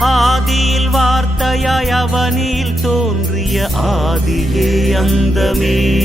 ஆதியில் வார்த்தையாய் அவனில் தோன்றிய ஆதியே அந்தமே.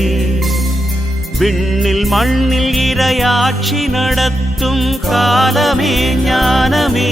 விண்ணில் மண்ணில் இரையாட்சி நடத்தும் காலமே ஞானமே.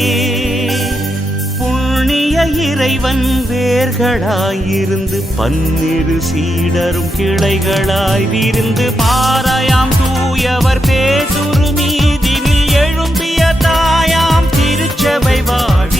புண்ணிய இறைவன் வேர்களாயிருந்து பன்னிரு சீடரும் கிளைகளாய் விருந்து பாராயாம் தூயவர் பேசுரு மீதினில் எழும்பிய தாயாம் திருச்சபை வாழியவே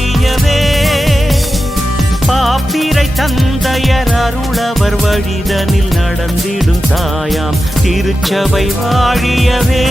பாப்பிரை தந்தையர் அருளவர் வழிதனில் நடந்திடும் தாயாம். திருச்சபை வாழியவே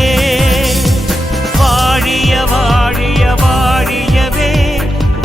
வாழிய வாழிய வாழியவே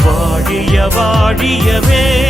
வாழிய வாழியவே.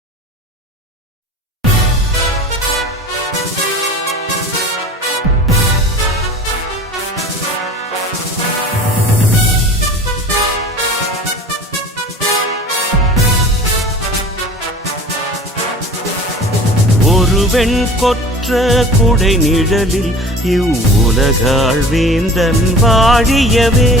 ஒருவன் கொற்ற குடை நிழலில் இவ்வுலகாழ்வேந்தன் வாழியவே.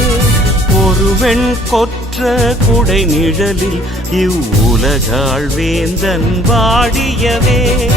ஒருவன் கொற்ற குடை நிழலில் இவ்வுலகாழ்வேந்தன் வாழியவே.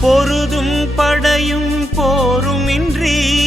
பொருதும் படையும் போரும் இன்றி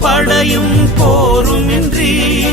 படையும் போருமின்றி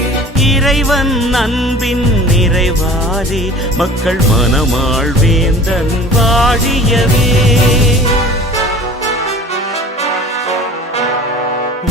இறைவன் அன்பின் நிறைவாரி. மக்கள் மனமாள் வேந்தன் வாழியவே.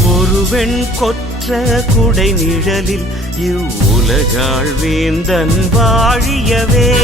ஒருவெண் கொற்ற குடை நிழலில் இவ்வுலகாள் வேந்தன் வாழியவே.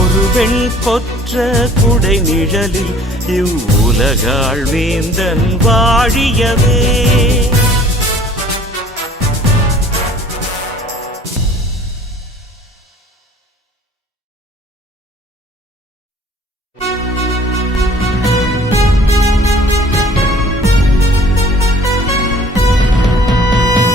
ஒருவெண் கொற்ற குடை நிழலில் இவ்வுலகாள் வேந்தன் வாழியவே.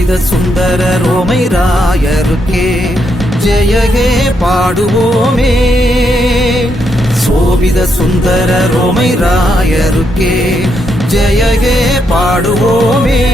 சோபித சுந்தர ரோமை ராயருக்கே. ஜெயகே பாடுவோமே. சோபித சுந்தர ரோமை ராயருக்கே. ஜெயகே பாடுவோமே.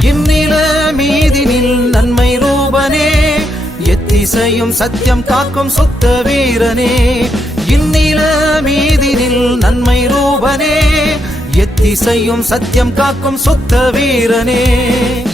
இந்நில மீதினில் நன்மை ரூபனே. எத்திசையும் சத்தியம் காக்கும் சுத்த வீரனே. இந்நில மீதினில் நன்மை ரூபனே. எத்திசையும் சத்தியம் காக்கும் சுத்த வீரனே.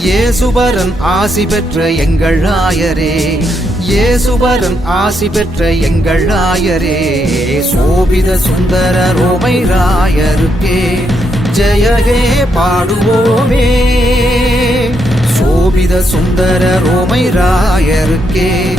ஏசுபரன் ஆசி பெற்ற எங்கள் ஆயரே. ஏசுபரன் ஆசி பெற்ற எங்கள் ஆயரே. சோபித சுந்தர ரோமை ராயருக்கே. ஜெயகே பாடுவோமே. சோபித சுந்தர ரோமை ராயருக்கே.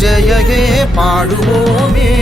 ஜெயகே பாடுவோமே.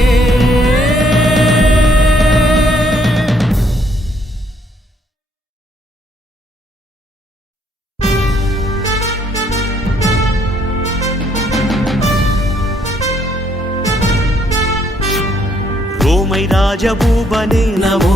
ரோமை ராஜபூபனே நமோ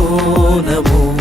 நமோ.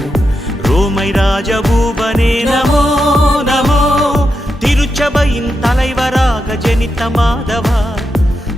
ரோமை ராஜபூபனே நமோ நமோ. திருச்சபையின் தலைவராக ஜனித்த மாதவா.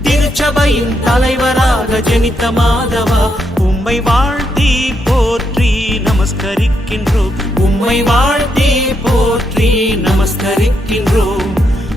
திருச்சபையின் தலைவராக ஜனித்த மாதவா. உம்மை வாழ்த்தி போற்றி நமஸ்கரிக்கின்றோம் உம்மை வாழ்த்தி போற்றி நமஸ்கரிக்கின்றோம்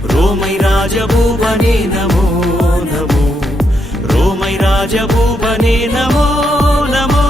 ரோமை ராஜபூபனே நமோ நமோ. ரோமை ராஜபூபனே நமோ நமோ.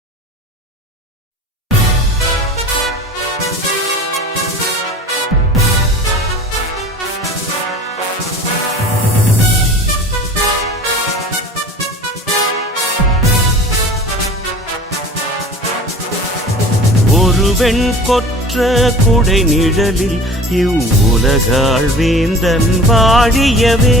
ஒரு வெண் கொற்ற குடை நிழலில் இவ்வுலகாள் வேந்தன் வாழியவே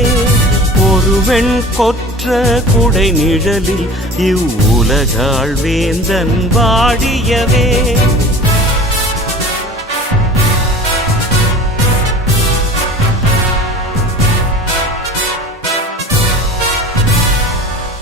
ஒருவன் கொற்ற குடை நிழலில் இவ்வுலகாள் வேந்தன் வாழியவே.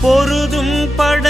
பொருதும் பட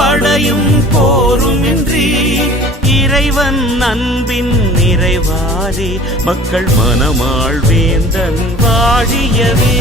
படையும் போருமின்றி இறைவன் அன்பின் நிறைவாரி. மக்கள் மனமாள் வேந்தன் வாழியவே.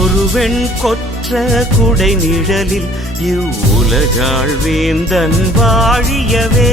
ஒருவன் கொற்ற குடை நிழலில் இவ்வுலகாள் வேந்தன் வாழியவே.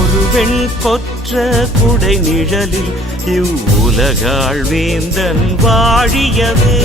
ஒருவன் கொற்ற குடை நிழலில் இவ்வுலகாள் வேந்தன் வாழியவே.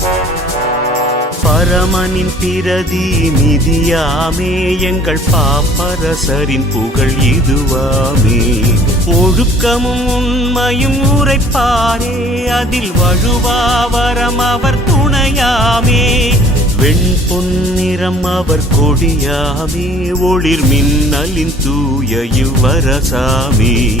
பரமனின் பிரதி நிதியாமே எங்கள் பாப்பரசரின் புகழ் இதுவாமே. ஒழுக்கமும் உண்மையும் உரைப்பாரே அதில் வழுவாவரம் அவர் துணையாமே. வெண் பொன்னிறம் அவர் கொடியாமே ஒளிர் மின்னலின் தூய இவ்வரசாமே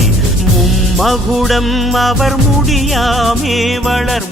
மும்மகுடம் அவர் முடியாமே வளர்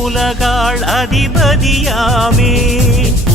உலகாள் அதிபதியாமே.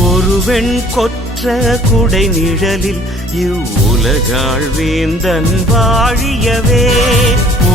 ஒரு வெண் கொற்ற குடை நிழலில் இவ்வுலகாள் வேந்தன் வாழியவே.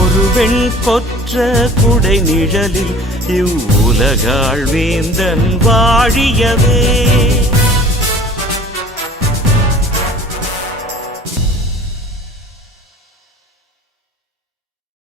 ஒரு வெண் கொற்ற குடை நிழலில் இவ்வுலகாள் வேந்தன் வாழியவே.